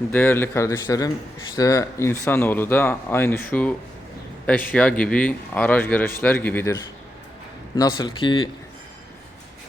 Değerli kardeşlerim, işte insanoğlu da aynı şu eşya gibi, araç gereçler gibidir. Nasıl ki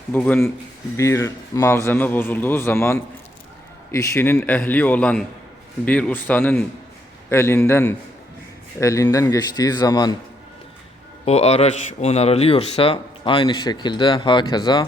bugün bir malzeme bozulduğu zaman işinin ehli olan bir ustanın elinden elinden geçtiği zaman o araç onarılıyorsa aynı şekilde hakeza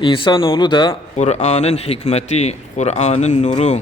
İnsanoğlu da Kur'an'ın hikmeti, Kur'an'ın nuru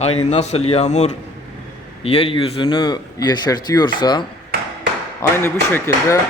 aynı nasıl yağmur yeryüzünü yeşertiyorsa aynı bu şekilde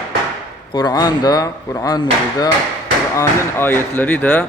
Kur'an da, Kur'an nuru da, Kur'an'ın ayetleri de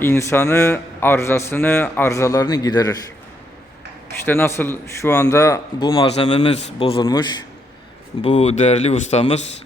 insanı arızasını, arızalarını giderir. İşte nasıl şu anda bu malzememiz bozulmuş. Bu değerli ustamız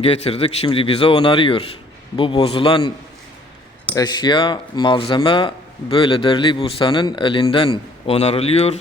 getirdik. Şimdi bize onarıyor. Bu bozulan eşya, malzeme böyle değerli bir ustanın elinden onarılıyor.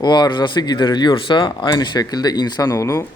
O arızası gideriliyorsa aynı şekilde insanoğlu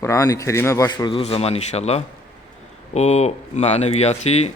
Kur'an-ı Kerim'e başvurduğu zaman inşallah o maneviyatı,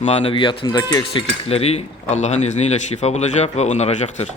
maneviyatındaki eksiklikleri Allah'ın izniyle şifa bulacak ve onaracaktır.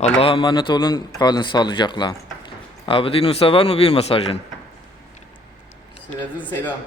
Allah'a emanet olun, kalın sağlıcakla. Abidin Usta var mı bir mesajın? Selam.